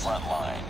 front line.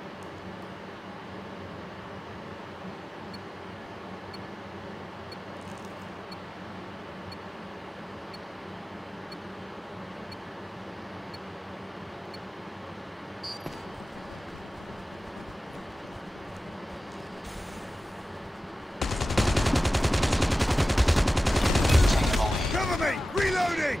Taking the lead. Cover me! Reloading!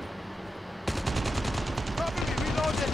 Cover me, reloaded!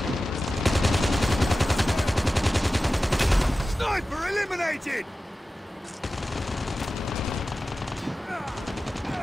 Eliminated!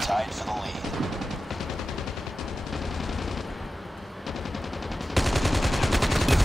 Tied for the lead.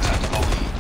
Taking the lead.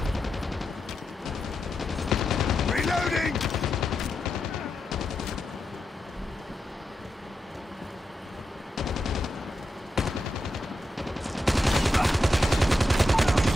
Reloading!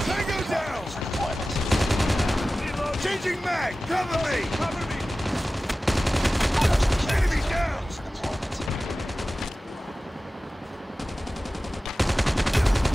Tango down! For deployment. Changing mag! Cover me! Cover me! Enemy down!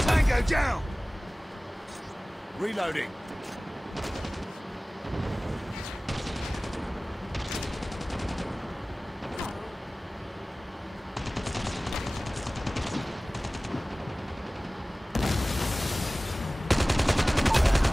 Tango down! Reloading.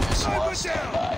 Missile Sniper on standby.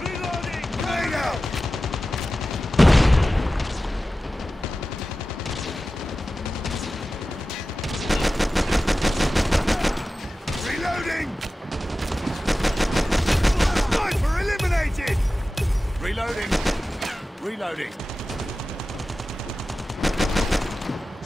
Reloading! Grenade out! Reloading! Sniper eliminated! Reloading. Reloading.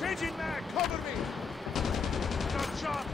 Changing mag, cover me! Got shot!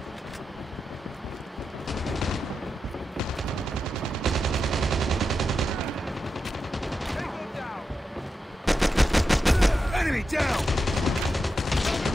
Tango down! Enemy down!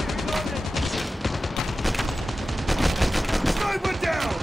Reloaded! Sniper down!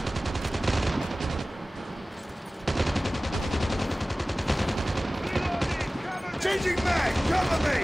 Reloading! Cover me! Changing mag! Cover me!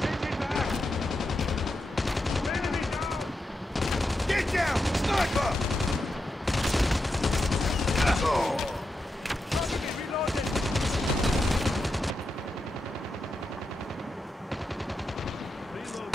Changing mag! Enemy down! Get down! Sniper! Oh. Cover me, reloaded! Reload.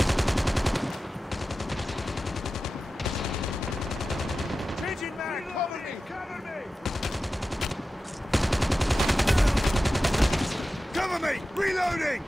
Changing mag, cover me, cover me! Cover me! Reloading!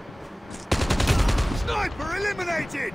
Sniper eliminated!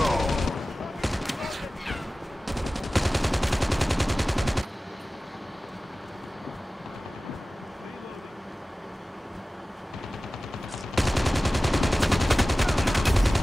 Oh.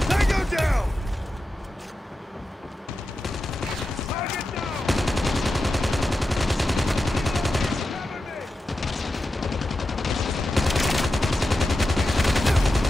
Tango down! Target down! Cover me!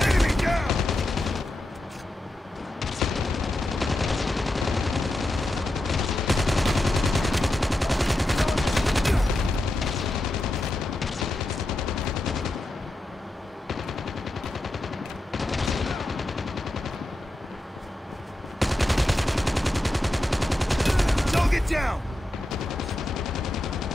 Enemy down! Target down!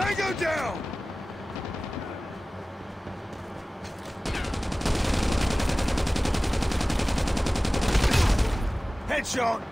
Tango down! Headshot!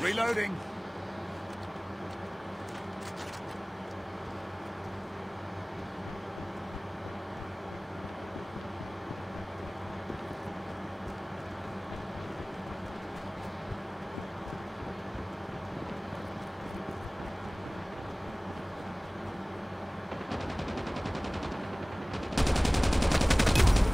Reloading.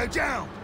Tango down!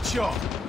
Headshot!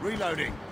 Reloading.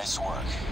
Nice work.